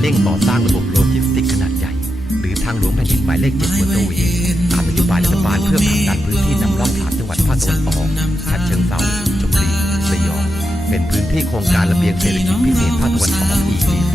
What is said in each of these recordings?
เร่งบ่อสร้างระบบโลจิสติกขนาดใหญ่ หรือทางหลวงแผ่นดินหมายเลขเจ็ดบนโดเองขาดนโยบายรัฐบาลเพื่อผลักดันพื้นที่นำร่องสามจังหวัดภาคตะวันออกฉะเชิงเทราชลบุรีระยอง เป็นพื้นที่โครงการระเบียงเศรษฐกิจพิเศษภาคตะวันออก ECC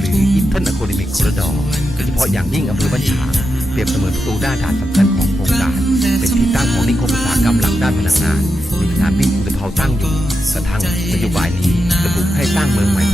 หรือ Eastern Economic Corridor โดยเฉพาะอย่างยิ่งอำเภอบ้านฉางเปรียบเสมือนประตูด้านด่านสำคัญของโครงการ เป็นที่ตั้งของนิคมอุตสาหกรรมหลักด้านพลังงาน มีสนามบินอุตภเปาตั้งอยู่กระทั่งนโยบายนี้ระบุให้สร้างเมืองใหม่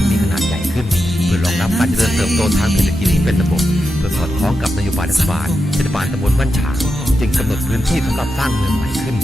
การเจริญเติบโตทางเศรษฐกิจที่เป็นระบบเพื่อสอดคล้องกับนโยบายรัฐบาลเทศบาลตำบลบ้านฉางจึงกำหนดพื้นที่สำหรับสร้างเมืองใหม่ขึ้น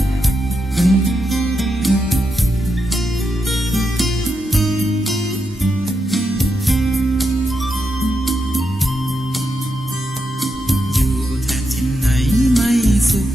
อยู่แทนที่ไหนไม่สุข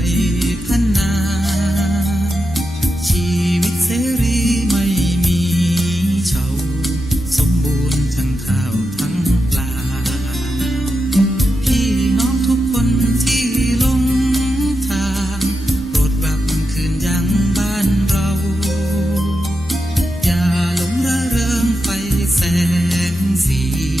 อย่